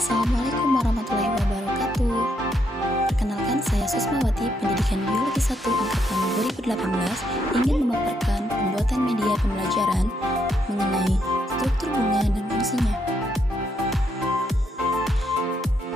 Assalamualaikum warahmatullahi wabarakatuh. Perkenalkan saya Susmawati, Pendidikan Biologi 1 Angkatan 2018 ingin memaparkan pembuatan media pembelajaran mengenai struktur bunga dan fungsinya.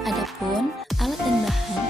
Adapun alat dan bahan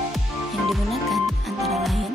yang digunakan antara lain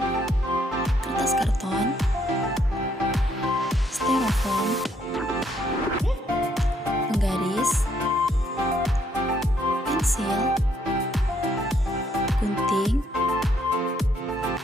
kertas karton, pensil, gunting,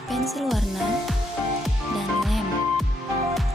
pensil warna, dan lem.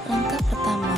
Langkah pertama,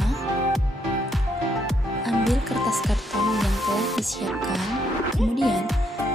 ambil kertas karton yang telah disiapkan, kemudian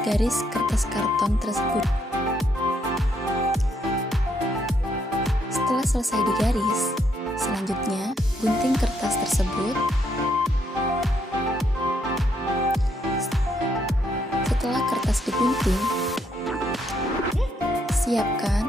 garis kertas karton tersebut. Setelah selesai digaris, selanjutnya gunting kertas tersebut Kertas digunting, siapkan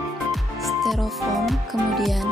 styrofoam, kemudian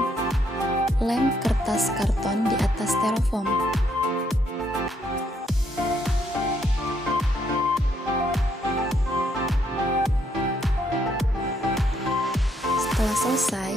lem kertas karton di atas styrofoam. Setelah selesai,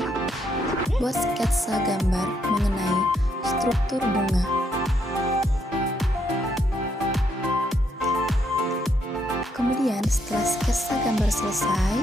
buat sketsa gambar mengenai struktur bunga. Kemudian setelah sketsa gambar selesai,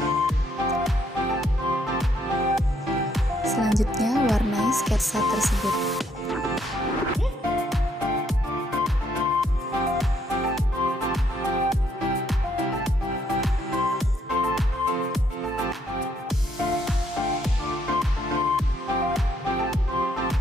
selanjutnya warnai sketsa tersebut.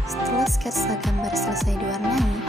Setelah sketsa gambar selesai diwarnai,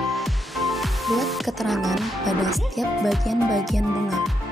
buat keterangan pada setiap bagian-bagian bunga.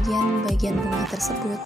Bagian-bagian bunga tersebut.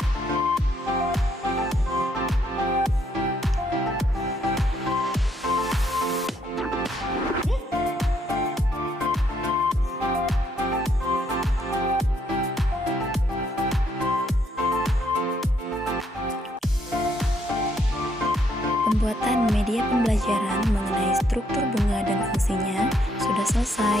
Pembuatan media pembelajaran mengenai struktur bunga dan fungsinya sudah selesai.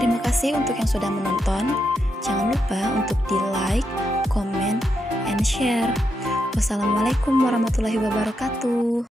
Terima kasih untuk yang sudah menonton. Jangan lupa untuk di like, comment, and share. Wassalamualaikum warahmatullahi wabarakatuh.